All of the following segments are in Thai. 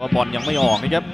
ว่าบอลยังไม่ออกนะครับ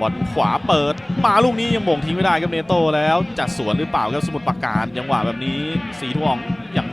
บอลขวาเปิดมาลูกนี้ยังโมงทิ้งไม่ได้ครับเนโตแล้วจัดสวนหรือเปล่าครับสมุทรปราการยังหวะแบบนี้สีทองยัง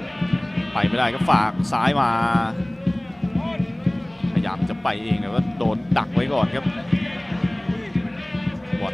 ไปไม่ได้ก็ฝากซ้ายมาพยายามจะไปเองแต่ว่าโดนดักไว้ก่อนครับบอล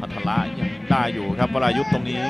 พัทละยังได้อยู่ครับวรายุทธ์ตรงนี้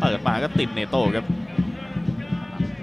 เปิดมาก็ติดเนโต้ครับ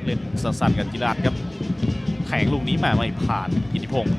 เล่นสั้นๆกันจิราชครับ แข่งลูกนี้มาไม่ผ่านกิติพงศ์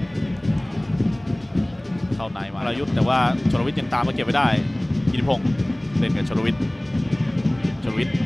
เข้าในมารายุทธ์แต่ว่าชลวิทย์ยังตามมาเก็บไว้ได้กิติพงศ์เล่นกับชลวิทย์ชลวิทย์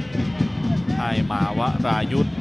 ให้มาวรายุทธ์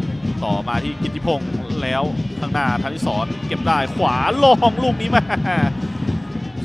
ต่อมาที่กิติพงศ์แล้วข้างหน้าธนิสรเก็บได้ขวาลองลูกนี้มา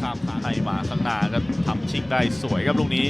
ข้ามขาให้มาข้างหน้าก็ทำชิงได้สวยครับลูกนี้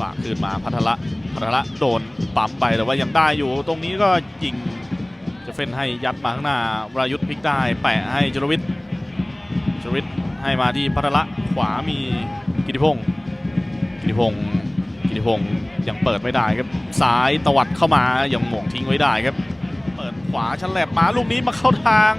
ฝากคืนมาพัทละพัทละโดนปั๊มไปแต่ว่ายังได้อยู่ ตรงนี้ก็ยิง จะเฟ้นให้ยัดมาข้างหน้าวรายุทธ์พลิกได้แปะให้จรวิทย์จรวิทย์ให้มาที่พัทละขวามีกิติพงศ์กิติพงศ์กิติพงศ์ยังเปิดไม่ได้ครับซ้ายตวัดเข้ามายังหม่งทิ้งไว้ได้ครับ เปิดขวาชันแหลบมาลูกนี้มาเข้าทาง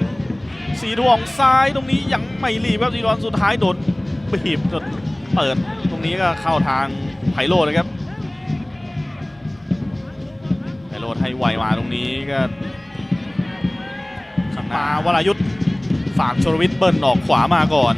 สีทองซ้ายตรงนี้ยังไม่รีบครับสีทองสุดท้ายโดนบีบจนเปิดตรงนี้ก็เข้าทางไพโรจน์เลยครับไพโรดให้ไวมาตรงนี้ก็ ข้างหน้าวรายุทธ์ฝากชลวิทย์เบิ้ลออกขวามาก่อน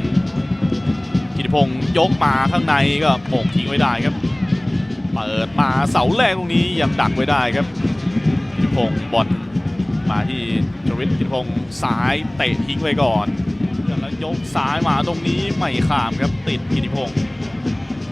กิติพงศ์ยกมาข้างในก็โป่งทิ้งไว้ได้ครับ เปิดมาเสาแรกตรงนี้ยังดักไว้ได้ครับ กิติพงศ์บอลมาที่ชลวิทย์กิติพงศ์ซ้ายเตะทิ้งไว้ก่อนแล้วยกซ้ายมาตรงนี้ไม่ข้ามครับติดกิติพงศ์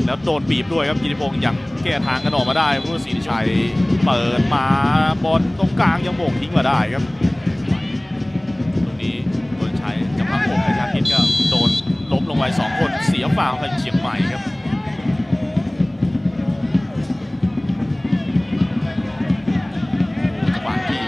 แล้วโดนบีบด้วยครับกิติพงศ์ยังแก้ทางกันออกมาได้ผู้ศรีชัยเปิดมาบอลตรงกลางยังโบกทิ้งมาได้ครับ นี้โดนชัยจะพักอกชาติก็โดนล้มลงไปสองคนเสียฝ่าวให้เชียงใหม่ครับโอ้จังหวะที่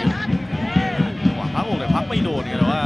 จังหวะพักอกเลยพักไม่โดนกันแต่ว่า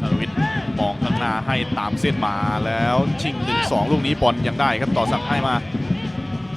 ธนวิทย์มองข้างหน้าให้ตามเส้นมาแล้วชิงหนึ่งสองลูกนี้บอลยังได้ครับต่อสักให้มา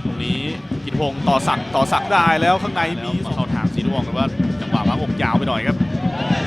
ตรงนี้กินพงต่อสักต่อสักได้แล้วข้างในมีเข้าทางสีดวงแต่ว่าจังหวะพักอกยาวไปหน่อยครับ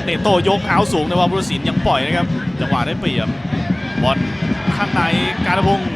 เตะโตยกเท้าสูงแต่ว่าบุรศิลป์ยังปล่อยนะครับ จังหวะได้เปรียบบอลข้างในการพงศ์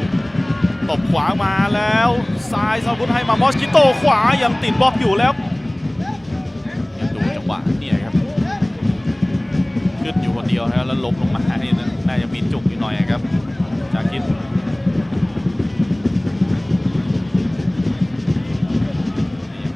ตบขวามาแล้วซ้ายซาบุตให้มามอสกิโตขวายังติดบล็อกอยู่แล้วยังดูจังหวะนี่ครับขึ้นอยู่คนเดียวนะครับแล้วล้มลงมานี่น่าจะมีจุกอยู่หน่อยครับจากคิด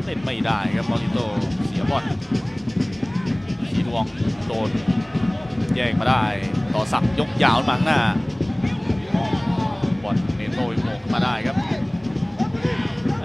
เล่นไม่ได้ครับมอสกิโตเสียบอลสีดวง โดนแย่งมาได้ ต่อสักยกยาวมาข้างหน้าบอลเนโต้โมงมาได้ครับ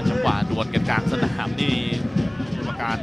จังหวะดวลกันกลางสนามนี่กรรมการ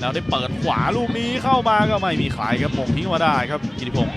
แล้วได้เปิดขวาลูกนี้เข้ามาก็ไม่มีใครครับมงทิ้งมาได้ครับกิติพงศ์